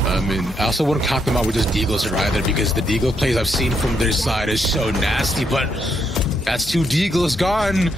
I mean, I also wouldn't count them out with just Deagles here either because the Deagle plays I've seen from their side is so nasty, but that's two Deagles gone.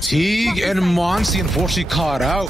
Teague and Monsi unfortunately caught out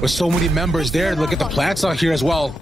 with so many members there. Look at the plants out here as well.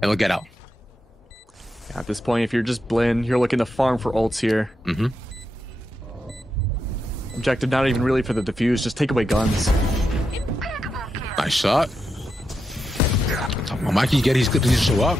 And we'll get out. At this point, if you're just Blinn, you're looking to farm for ults here. Mhm. Objective not even really for the defuse, just take away guns. Nice shot. Well, Mikey, get he's good to show up.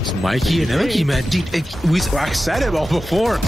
It's Mikey and Enki, man. Dude, it- we, I said it all before.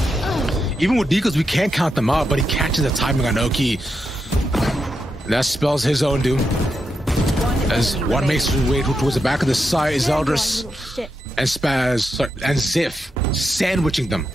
Even with Deagles, we can't count them out, but he catches the timing on Oki. That spells his own doom. As one makes his way towards the back of the side is Eldris and Spaz and Ziff, sandwiching them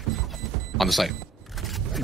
on the site.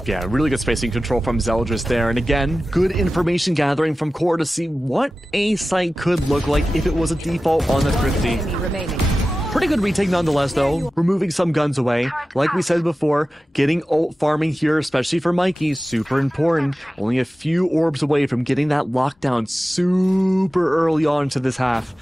Yeah, really good spacing control from Zeldris there. And again, good information gathering from Core to see what a site could look like if it was a default on the 50. Pretty good retake nonetheless, though. Removing some guns away. Like we said before, getting ult farming here, especially for Mikey, super important. Only a few orbs away from getting that lockdown super early on to this half.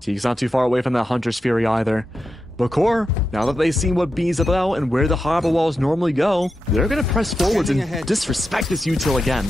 Teague's not too far away from that Hunter's Fury either. Core, now that they've seen what B's about and where the harbor walls normally go, they're gonna press forwards and disrespect this util again.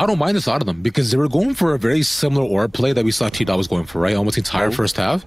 I don't mind this out of them because they were going for a very similar orb play that we saw T Dog was going for, right? Almost the entire first half.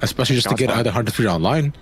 Especially just to Shots get fired. either 103 online.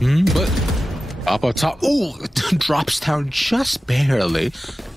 Hmm, but up on top. Oh, drops down just barely.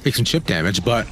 Takes some chip damage, but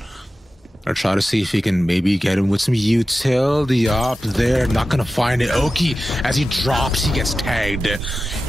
I'll try to see if he can maybe get him with some utility up there. Not gonna find it. Oki, as he drops, he gets tagged.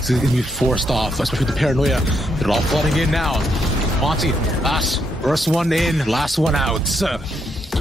So he's gonna be forced off, especially with the paranoia. They're all flooding in now. Monty, last first one in, last one out.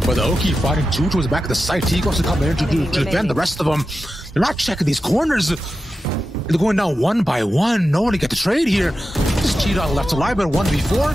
But the Oki fighting two towards back of the site. He goes to come in to, do, to defend the rest of them. They're not checking these corners. They're going down one by one. No one to get the trade here. This Cheetah left alive, but one before.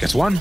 Gets one.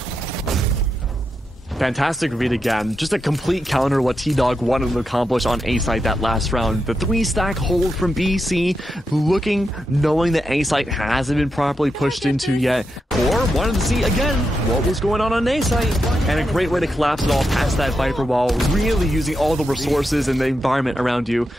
Fantastic read again. Just a complete counter what T Dog wanted to accomplish on A site that last round. The three stack hold from BC, looking, knowing that A site hasn't been properly pushed into yet, or wanted to see again what was going on on A site. And a great way to collapse it all past that Viper wall, really using all the resources and the environment around you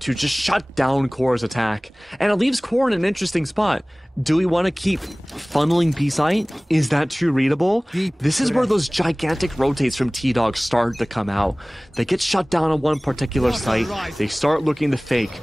to just shut down Core's attack. And it leaves Core in an interesting spot. Do we want to keep funneling B site? Is that too readable? This is where those gigantic rotates from T Dog start to come out. They get shut down on one particular site, they start looking to fake.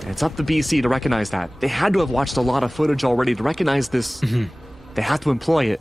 And it's up to BC to recognize that. They had to have watched a lot of footage already to recognize this. Mm-hmm. They have to employ it.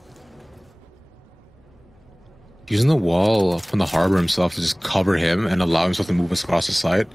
Using the wall from the harbor himself to just cover him and allow himself to move across the site.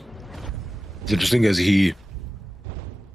It's interesting as he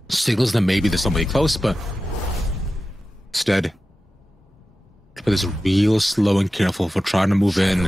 signals that maybe there's somebody close, but instead, but is real slow and careful for trying to move in.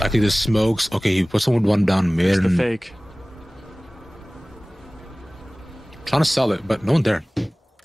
I think the smokes. Okay, he puts someone one down mid The fake. trying to sell it, but no one there.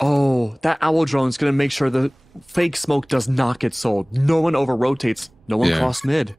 Oh, that owl drone's gonna make sure the fake smoke does not get sold. No one over rotates. No one Yeah. cross mid.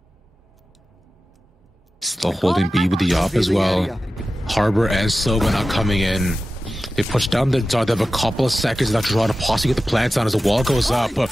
Still holding B with the op as well. Harbor and Silva not coming in. They push down the dart. They have a couple of seconds now to try to possibly get the plants on as the wall goes up. But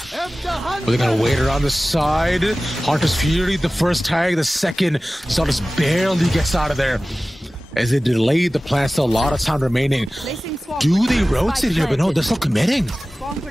they're gonna wait around the side. Hunter's Fury, the first tag, the second. Zardes barely gets out of there. As they delayed the plants, a lot of time remaining. Do they rotate here? But no, they're still committing.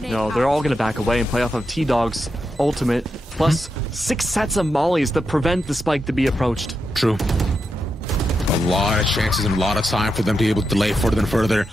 No, they're all gonna back away and play off of T Dog's ultimate, plus six sets of mollies that prevent the spike to be approached. True. A lot of chances and a lot of time for them to be able to delay further and further.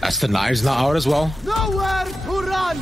That's the knives not out as well. Nowhere to run!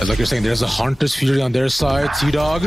As like you're saying, there's a Hunter's Fury on their side. T-Dog.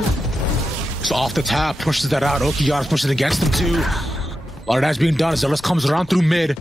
So off the tap, pushes that out. Okiyara's pushing against them too. A lot of that's being done. Zealous comes around through mid.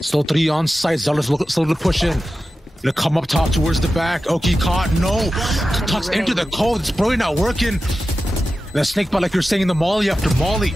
Still three on site. Zealous look, still to push in. Gonna come up top towards the back. Oki caught. No. Tucks into the code. It's probably not working. The snake bite, like you're saying, the Molly after Molly.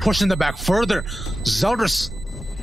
Pushing the back further. Zeldris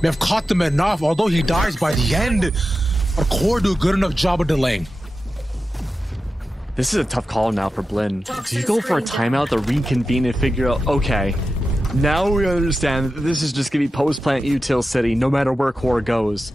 may have caught them enough, although he dies by the end. But Core do a good enough job of delaying. This is a tough call now for Blinn. Do you go for a timeout to reconvene and figure out, okay, now we understand that this is just gonna be post-plant util city no matter where core goes.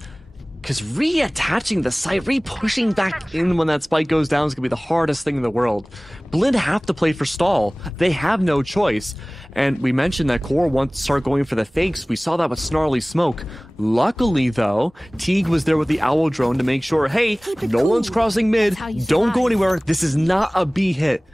Because reattaching the site, re-pushing back in when that spike goes down is gonna be the hardest thing in the world. Blinn have to play for stall. They have no choice. And we mentioned that Core wants to start going for the fakes. We saw that with Snarly Smoke. Luckily, though, Teague was there with the Owl drone to make sure, hey, no cool. one's crossing mid. That's how you Don't go anywhere. This is not a B hit.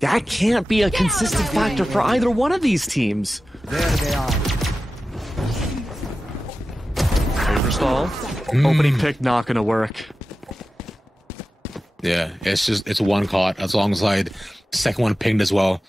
That can't be a consistent factor for either one of these teams. There they are. Favor stall. Opening pick not gonna work. Yeah, it's just it's one caught as long as like second one pinged as well.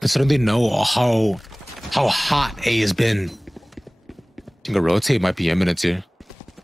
Considering they know how how hot A has been. I think a rotate might be imminent here.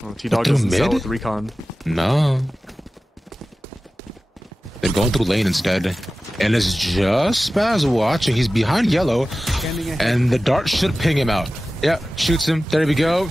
Oh, T Dog through doesn't sell mid? with recon. No. They're going through lane instead. And it's just Spaz watching. He's behind yellow. And the dart should ping him out. Yeah, shoots him. There we go.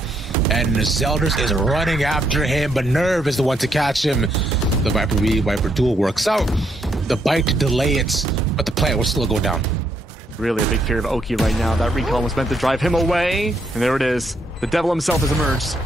And Zeldris is running after him, but Nerve is the one to catch him. The Viper V Viper duel works out. The bite to delay it, but the play will still go down. Really a big fear of Oki right now. That recon was meant to drive him away. And there it is. The devil himself has emerged.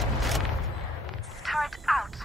Turret out.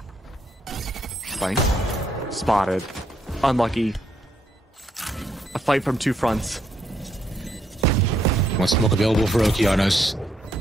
Spike. Spotted. Unlucky. A fight from two fronts. One smoke available for Okeanos.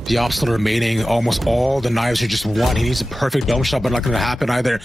The obstacle remaining, almost all the knives are just one. He needs a perfect dome shot, but not going to happen either.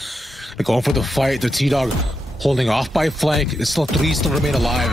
They're going for the fight. The T Dog holding off by flank. It's still three still remain alive.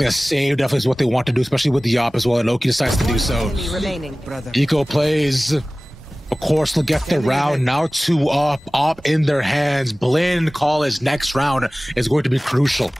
Yeah, save definitely is what they want to do, especially with the op as well. And Oki decides to do so. Enemy remaining. Eco plays. Of course, they'll get the round. Now two up, op in their hands. Blinn call his next round is going to be crucial.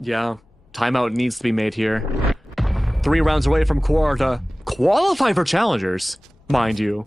Yeah. Timeout needs to be made here. Three rounds away from to qualify for challengers, mind you.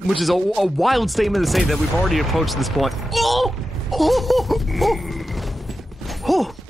Which is a, a wild statement to say that we've already approached this point. Oh! Oh! Oh! oh.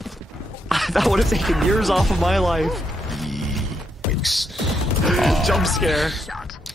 That would have taken years off of my life. Thanks. Jump scare.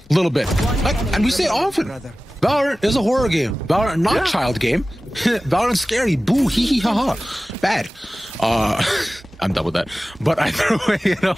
A little bit. Like, and we say it often. Valorant is a horror game. Valorant not Yeah. child game. Valorant's scary. Boo hee hee ha ha. Bad. Uh I'm done with that. But either way, you know.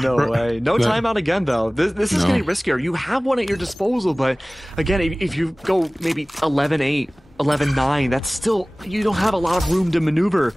No way. No timeout again, though. This, this is No. getting riskier. You have one at your disposal, but again, if, if you go maybe 11 8, 11 9, that's still, you don't have a lot of room to maneuver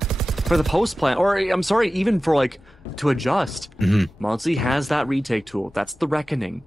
for the post plan. Or, I'm sorry, even for like to adjust. mm has that retake tool. That's the reckoning.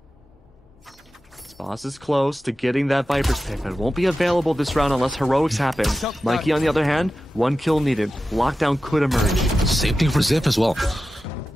Boss is close to getting that Viper's Pit, but it won't be available this round unless heroics happen. Mikey, on the other hand, one kill needed. Lockdown could emerge. Same thing for Ziff as well.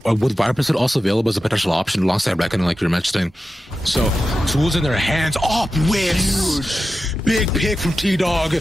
Uh, with Viper's also available as a potential option alongside Reckoning, like you were mentioning. So, tools in their hands. Up whiffs! Big pick from T Dog.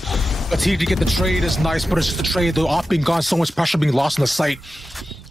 But T to get the trade is nice, but it's just the trade. The op being gone, so much pressure being lost on the site.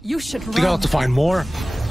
You should They run. got to find more.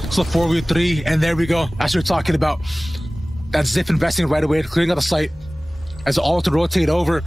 So 4v3, and there we go. As we are talking about, that Ziff investing right away, clearing out the site. As all to rotate over,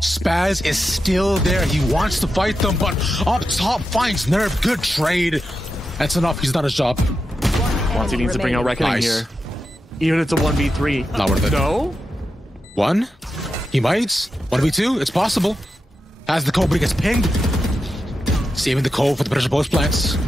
Spaz is still there. He wants to fight them, but up top finds Nerve. Good trade. That's enough. He's done his job. Monty needs to bring out Reckoning Nice. here. Even if it's a 1v3. Not worth it. No? One? He might. 1v2? It's possible. As the Cobra gets pinged. Saving the cove for the pressure post plants.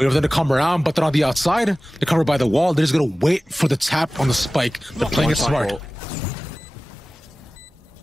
Wait for them to come around, but they're on the outside. They're covered by the wall. They're just gonna wait for the tap on the spike. They're playing it smart.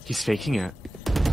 He's faking it.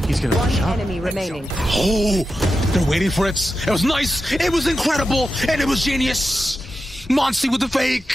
He's gonna One push up. enemy remaining. Oh, they're waiting for it. It was nice. It was incredible. And it was genius. Monty with the fake.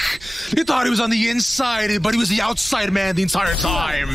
He thought he was on the inside, but he was the outside man the entire time.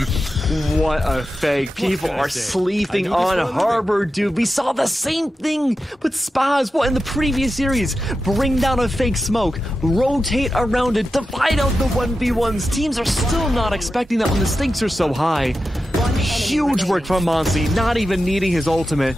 What a fake. People are say? sleeping I do this on for living. Harbor, dude. We saw the same thing with Spaz. What in the previous series? Bring down a fake smoke, rotate around it, divide out the 1v1s. Teams are still not expecting that when the stakes are so high. Huge work from Monty, not even needing his ultimate.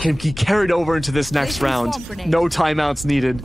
Can be carried over into this next round. No timeouts needed.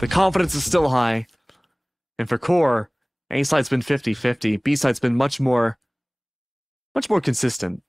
The confidence is still high. And for Core, A side's been 50 50. B side's been much more, much more consistent.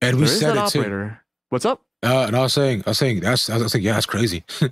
And we There said it too. What's up? Uh, and I was saying, I was saying, that's, I was saying, yeah, that's crazy.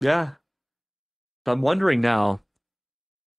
Yeah. I'm wondering now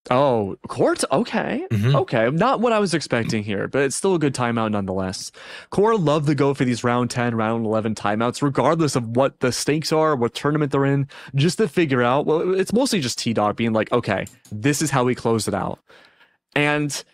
Oh, court? Okay. Mhm. Okay. Not what I was expecting here, but it's still a good timeout nonetheless. Core love to go for these round 10, round 11 timeouts, regardless of what the stakes are, what tournament they're in, just to figure out. Well, it's mostly just T Dog being like, okay, this is how we close it out. And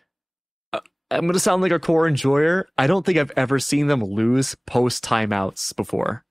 uh, I'm going to sound like a core enjoyer. I don't think I've ever seen them lose post timeouts before.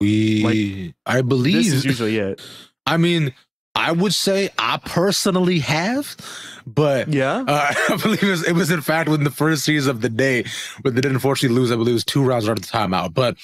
We, I believe. This is usually it. I mean, I would say I personally have, but Yeah. uh, I believe it was, it was in fact within the first series of the day but they did unfortunately lose. I believe it was two rounds after the timeout, but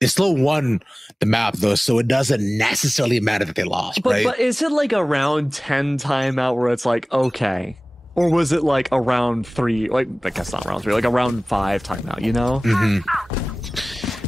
they still won the map though, so it doesn't necessarily matter that they lost, But right? but is it like a round ten timeout where it's like okay, or was it like a round three? Like I guess not round three, like a round five timeout. You know?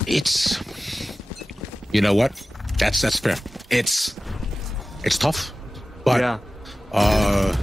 it's you know what that's that's fair it's it's tough but yeah. uh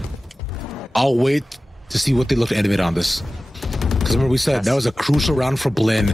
i'll wait to see what they look to animate on this because remember we said that was a crucial round for blinn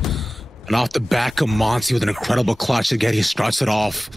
and off the back of monty with an incredible clutch again he starts it off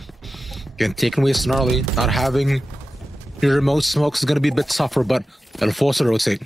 again taking away snarly not having your remote smokes is going to be a bit tougher but that'll force it to rotate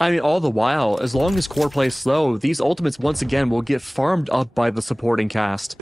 I mean, all the while, as long as core plays slow, these ultimates once again will get farmed up by the supporting cast.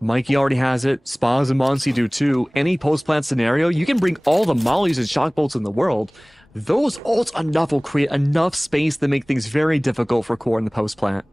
Mikey already has it. Spaz and Monty do too. Any post plant scenario, you can bring all the mollies and shock bolts in the world. Those ults enough will create enough space to make things very difficult for core in the post plant.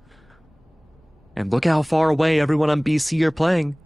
And look how far away everyone on BC are playing.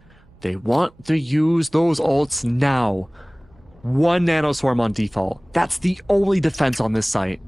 They want to use those ults now. One nanoswarm on default. That's the only defense on this site.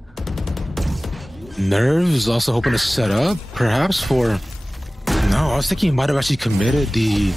Nerve is also hoping to set up, perhaps for. No, I was thinking he might have actually committed the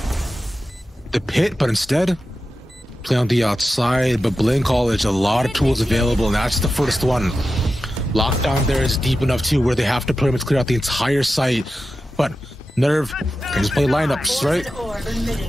the pit, but instead play on the outside. But Blinn College, a lot of tools available, and that's the first one. Lockdown there is deep enough too, where they have to pretty much clear out the entire site. But Nerve can just play lineups, right?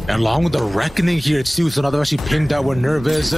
And along with the reckoning here too, so now they're actually pinned out where Nerve is.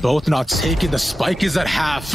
Both now taking the spike is at half,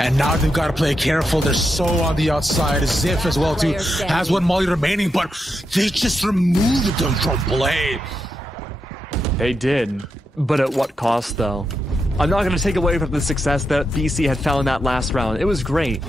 and now they've got to play careful. They're so on the outside. Ziff as well too has one molly remaining, but they just removed them from play. They did, but at what cost, though? I'm not going to take away from the success that BC had found that last round. It was great.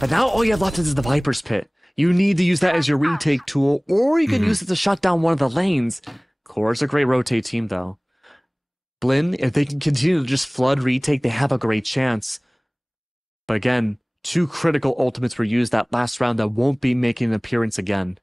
But now all you have left is the Viper's Pit. You need to use that as your retake tool, or you can mm-hmm. use it to shut down one of the lanes. Core's a great rotate team, though. Blinn, if they can continue to just flood retake, they have a great chance. But again, two critical ultimates were used that last round that won't be making an appearance again.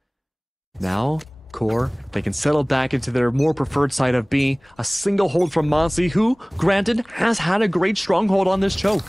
Now, Core, they can settle back into their more preferred side of B, a single hold from Monsi, who, granted, has had a great stronghold on this choke.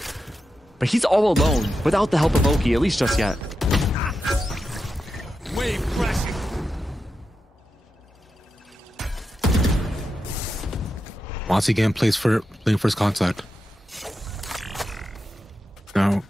But he's all alone, without the help of Oki, at least just yet. Once again, plays for playing first contact. Now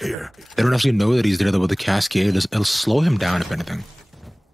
Here. they don't actually know that he's there though with the cascade. It'll, it'll slow him down if anything.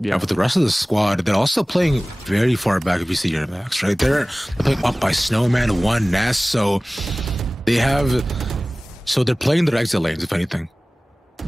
Yeah. but the rest of the squad, they're also playing very far back if you see your backs, right? They're, they're playing up by Snowman, one nest, so they have so they're playing their exit lanes, if anything.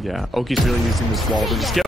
Yeah, Oki's really using this wall to just get.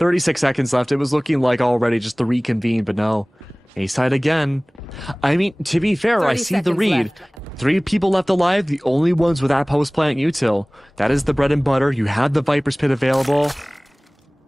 Thirty-six seconds left. It was looking like already just to reconvene, but no. A side again. I mean, to be fair, I see the read. left. Three people left alive, the only ones with that post plant util. That is the bread and butter. You have the Viper's Pit available.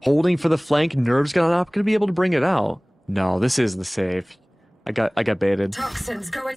Holding for the flank, Nerve's gonna not gonna be able to bring it out. No, this is the save. I got I got baited. Toxins going.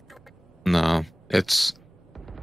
No, it's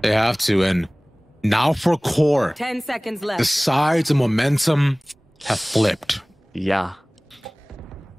they have to, and now for core, Ten seconds left. the sides and momentum have flipped. Yeah.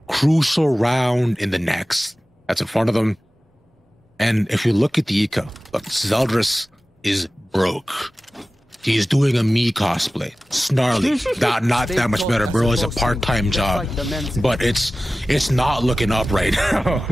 Crucial round in the next. That's in front of them. And if you look at the eco, look, Zeldris is broke. He's doing a me cosplay. Snarly. not not that much better, bro. It's a part-time job. But it's it's not looking up right now.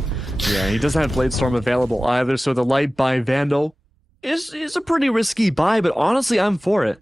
Yeah, he doesn't have Blade Storm available either, so the light buy Vandal is is a pretty risky buy, but honestly I'm for it.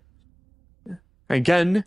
Again,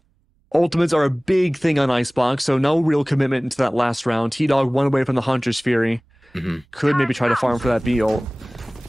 Ultimates are a big thing on Icebox, so no real commitment into that last round. T Dog one away from the Hunter's Fury. Could maybe try to farm for that B ult.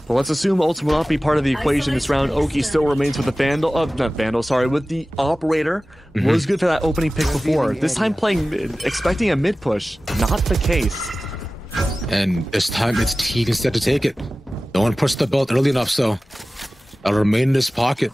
But let's assume Ultimate will not be part of the equation this round. Oki still remains with the Vandal, uh, not Vandal, sorry, with the Operator. Was good for that opening pick before. This time playing mid, expecting a mid push. Not the case. And this time it's Teague instead to take it. No one pushed the belt early enough, so I'll remain in this pocket.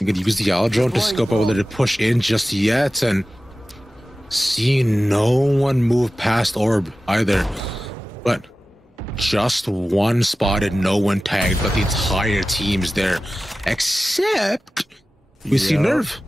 I'm gonna use the Yellow drone to scope out whether to push in just yet, and see no one move past Orb either. But just one spotted, no one tagged, but the entire team's there. Except we see Yeah. Nerve.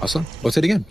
Awesome. What's it again?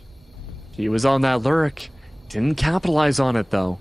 He was on that lurk. Didn't capitalize on it though.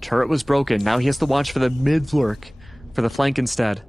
Turret was broken. Now he has to watch for the mid lurk, for the flank instead.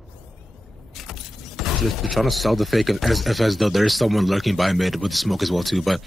Just trying to sell the fake as if as though there is someone lurking by mid with the smoke as well too, but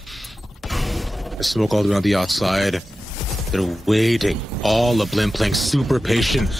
smoke all the way on the outside. They're waiting. All of Blinn playing super patient.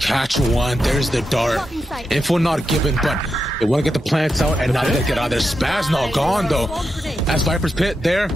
Catch one. There's the dart. Info not given, but they want to get the plants out and gotta get out of there. Spaz not gone though. As Viper's pit there.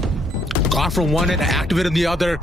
Gone from one end, activated the other.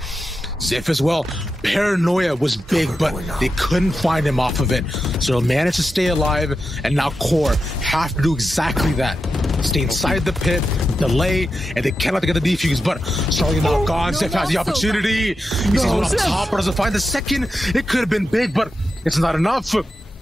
Ziff as well. Paranoia was big, but they couldn't find him off of it. So they'll manage to stay alive, and now Core have to do exactly that. Stay inside the pit, delay, and they cannot get the defuse. But Charlie now gone. Ziff has the opportunity. He sees one on top, but doesn't find the second. It could have been big, but it's not enough.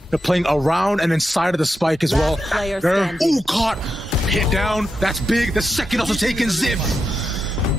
They're playing around and inside of the spike as well. Ooh, caught. Hit down. That's big. The second also taken Ziff.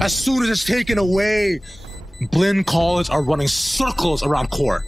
As soon as it's taken away, Blinn College are running circles around core.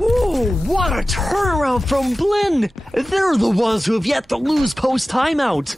Ooh, what a turnaround from Blinn! They're the ones who have yet to lose post timeout.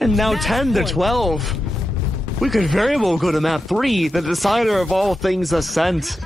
And now 10 to 12. We could very well go to map 3, the decider of all things Ascent.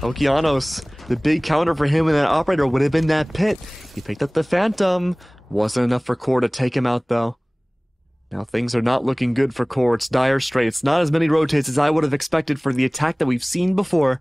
Okeanos, the big counter for him and that operator would have been that pit. He picked up the Phantom. Wasn't enough for Core to take him out though. Now things are not looking good for Core. It's dire straits. Not as many rotates as I would have expected for the attack that we've seen before.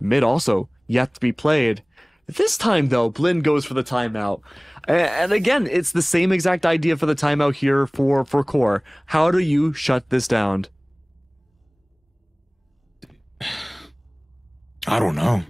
Mid also yet to be played. This time though, Blinn goes for the timeout. And again, it's the same exact idea for the timeout here for for Core. How do you shut this down? I don't know.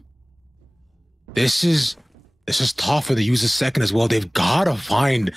This is this is tough for the user second as well. They've gotta find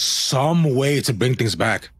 some way to bring things back.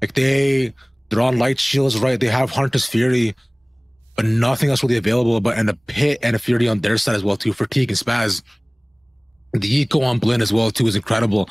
Like they they're on light shields, right? They have Hunter's Fury, but nothing else really available. But and a pit and a Fury on their side as well too for Teague and Spaz. The eco on Blinn as well too is incredible.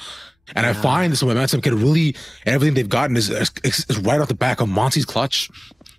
And I find this momentum can really everything they've gotten is, is, is right off the back of Monty's clutch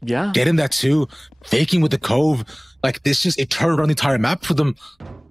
Yeah. getting that too, faking with the cove. Like this just it turned around the entire map for them.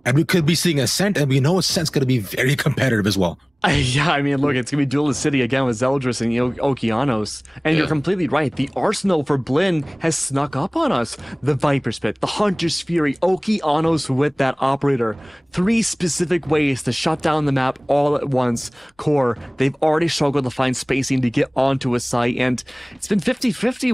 And we could be seeing Ascent, and we know Ascent's gonna be very competitive as well. I, yeah, I mean, look, it's gonna be Duelist City again with Zeldris and o- Okeanos, and you're completely right. The arsenal for Blinn has snuck up on us. The Viper's Pit, the Hunter's Fury, Okeanos with that operator. Three specific ways to shut down the map all at once. Core, they've already struggled to find spacing to get onto a site, and it's been 50-50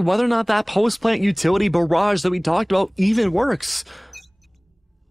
whether or not that post-plant utility barrage that we talked about even works.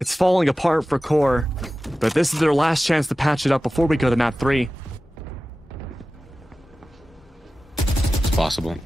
It's falling apart for Core, but this is their last chance to patch it up before we go to map 3. It's possible.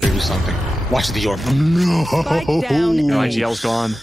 Maybe something. Watch the orb. No, Spike. No, IGL's gone.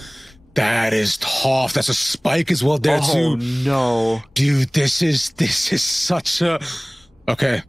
that is tough. That's a spike as well there Oh too, no. dude. This is this is such a. Okay, I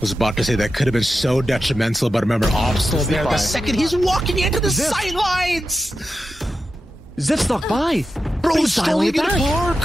was about to say that could have been so detrimental, but remember, Obstal there. The second he's walking into the Zip. Zip stuck by. bro, He's dialing in the park.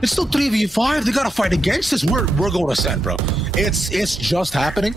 It's still three v five. They gotta fight against us. We're we're going to send, bro. It's it's just happening.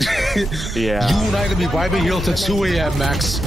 Yeah. You and I gonna be vibing here till 2 a.m. Max.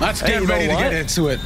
Let's get know ready to get into it.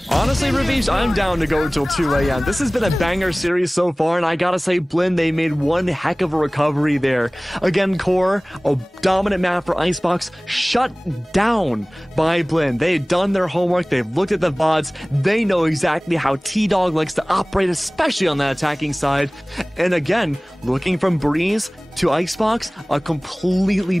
Honestly, Ravish, I'm down to go until 2 a.m. This has been a banger series so far, and I gotta say, Blinn, they made one heck of a recovery there. Again, Core, a dominant map for Icebox, shut down by Blinn. They had done their homework, they've looked at the VODs, they know exactly how T Dog likes to operate, especially on that attacking side. And again, looking from Breeze to Icebox, a completely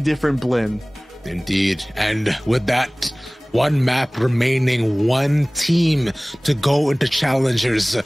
different blend. Indeed. And with that one map remaining, one team to go into challengers.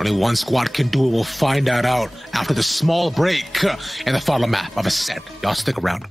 Only one squad can do it. We'll find that out after the small break in the final map of Ascent. Y'all stick around.